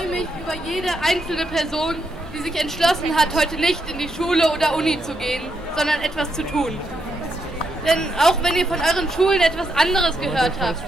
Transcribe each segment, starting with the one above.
freue mich über jede einzelne Person, die sich entschlossen hat, heute nicht in die Schule oder Uni zu gehen, sondern etwas zu tun. Denn auch wenn ihr von euren Schulen etwas anderes gehört habt,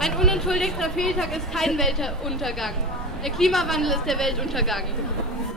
ein unentschuldigter Fehltag ist kein Weltuntergang. Der Klimawandel ist der Weltuntergang.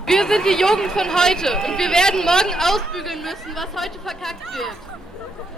Wir sind die Jugend von heute und wir werden morgen ausbügeln müssen, was heute verkackt wird.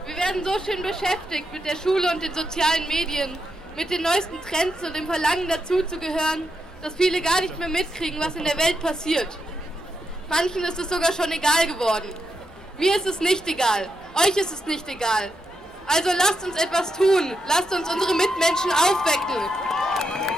Wir werden so schön beschäftigt mit der Schule und den sozialen Medien, mit den neuesten Trends und dem Verlangen dazuzugehören, dass viele gar nicht mehr mitkriegen, was in der Welt passiert. Manchen ist es sogar schon egal geworden. Mir ist es nicht egal. Euch ist es nicht egal. Also lasst uns etwas tun. Lasst uns unsere Mitmenschen aufwecken.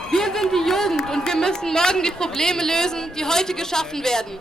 Wir sind die Jugend und wir müssen morgen die Probleme lösen, die heute geschaffen werden.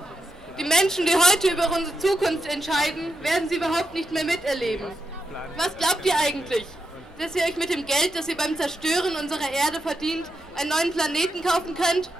Die Menschen, die heute über unsere Zukunft entscheiden, werden sie überhaupt nicht mehr miterleben. Was glaubt ihr eigentlich? Dass ihr euch mit dem Geld, das ihr beim Zerstören unserer Erde verdient, einen neuen Planeten kaufen könnt?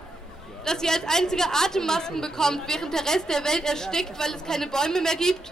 Dass ihr als einzige Atemmasken bekommt, während der Rest der Welt erstickt, weil es keine Bäume mehr gibt?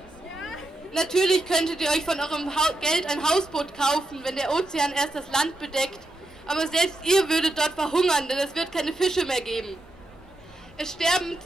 Natürlich könntet ihr euch von eurem Geld ein Hausboot kaufen, wenn der Ozean erst das Land bedeckt. Aber selbst ihr würdet dort verhungern, denn es wird keine Fische mehr geben. Es sterben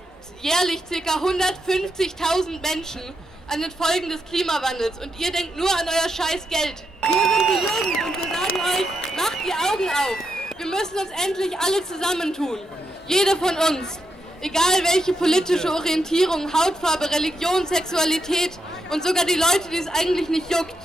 jährlich ca. 150.000 Menschen an den Folgen des Klimawandels und ihr denkt nur an euer scheiß Geld. Wir sind die Jugend und wir sagen euch, macht die Augen auf. Wir müssen uns endlich alle zusammentun. Jede von uns. Egal welche politische Orientierung, Hautfarbe, Religion, Sexualität und sogar die Leute, die es eigentlich nicht juckt.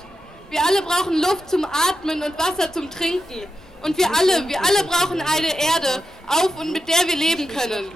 Wir alle brauchen Luft zum Atmen und Wasser zum Trinken. Und wir alle, wir alle brauchen eine Erde auf und mit der wir leben können.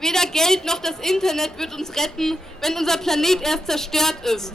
Weder Geld noch das Internet wird uns retten, wenn unser Planet erst zerstört ist.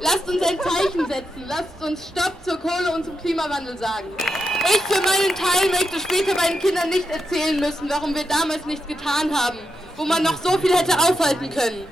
Lasst uns ein Zeichen setzen. Lasst uns Stopp zur Kohle und zum Klimawandel sagen. Ich für meinen Teil möchte später meinen Kindern nicht erzählen müssen, warum wir damals nichts getan haben, wo man noch so viel hätte aufhalten können.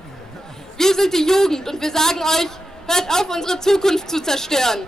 Wir sind die Jugend und wir sagen euch, hört auf, unsere Zukunft zu zerstören.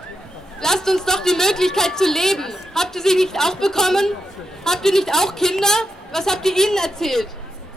Lasst uns doch die Möglichkeit zu leben. Habt ihr sie nicht auch bekommen? Habt ihr nicht auch Kinder? Was habt ihr ihnen erzählt?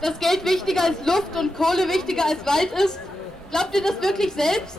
Dass Geld wichtiger als Luft und Kohle wichtiger als Wald ist? Glaubt ihr das wirklich selbst?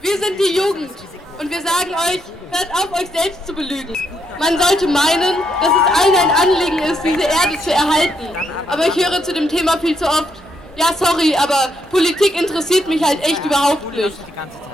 Wir sind die Jugend und wir sagen euch, hört auf, euch selbst zu belügen. Man sollte meinen, dass es allen ein Anliegen ist, diese Erde zu erhalten. Aber ich höre zu dem Thema viel zu oft, ja sorry, aber Politik interessiert mich halt echt überhaupt nicht.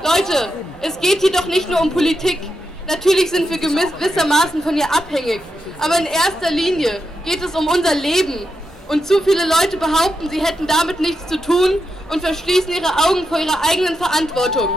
Leute, es geht hier doch nicht nur um Politik. Natürlich sind wir gewissermaßen von ihr abhängig. Aber in erster Linie geht es um unser Leben. Und zu viele Leute behaupten, sie hätten damit nichts zu tun und verschließen ihre Augen vor ihrer eigenen Verantwortung.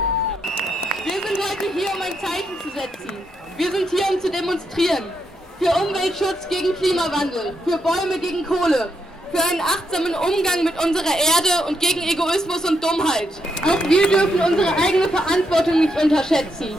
Wir sind heute hier, um ein Zeichen zu setzen. Wir sind hier, um zu demonstrieren. Für Umweltschutz gegen Klimawandel, für Bäume gegen Kohle, für einen achtsamen Umgang mit unserer Erde und gegen Egoismus und Dummheit. Auch wir dürfen unsere eigene Verantwortung nicht unterschätzen.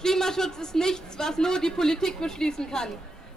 Klimaschutz ist nichts, was nur die Politik beschließen kann.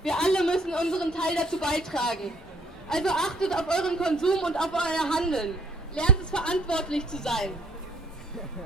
Wir alle müssen unseren Teil dazu beitragen. Also achtet auf euren Konsum und auf euer Handeln. Lernt es verantwortlich zu sein.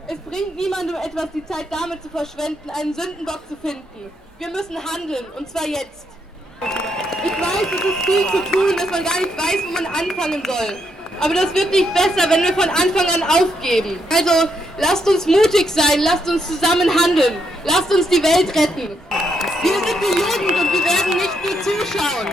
Es bringt niemandem etwas, die Zeit damit zu verschwenden, einen Sündenbock zu finden. Wir müssen handeln, und zwar jetzt. Ich weiß, es ist viel zu tun, dass man gar nicht weiß, wo man anfangen soll. Aber das wird nicht besser, wenn wir von Anfang an aufgeben. Also lasst uns mutig sein, lasst uns zusammen handeln, lasst uns die Welt retten. Wir sind die Jugend und wir werden nicht nur zuschauen.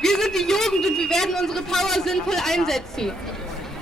Wir sind die Jugend und wir werden unsere Power sinnvoll einsetzen.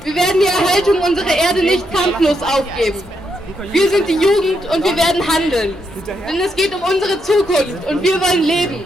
Wir werden die Erhaltung unserer Erde nicht kampflos aufgeben. Wir sind die Jugend und wir werden handeln. Denn es geht um unsere Zukunft und wir wollen leben.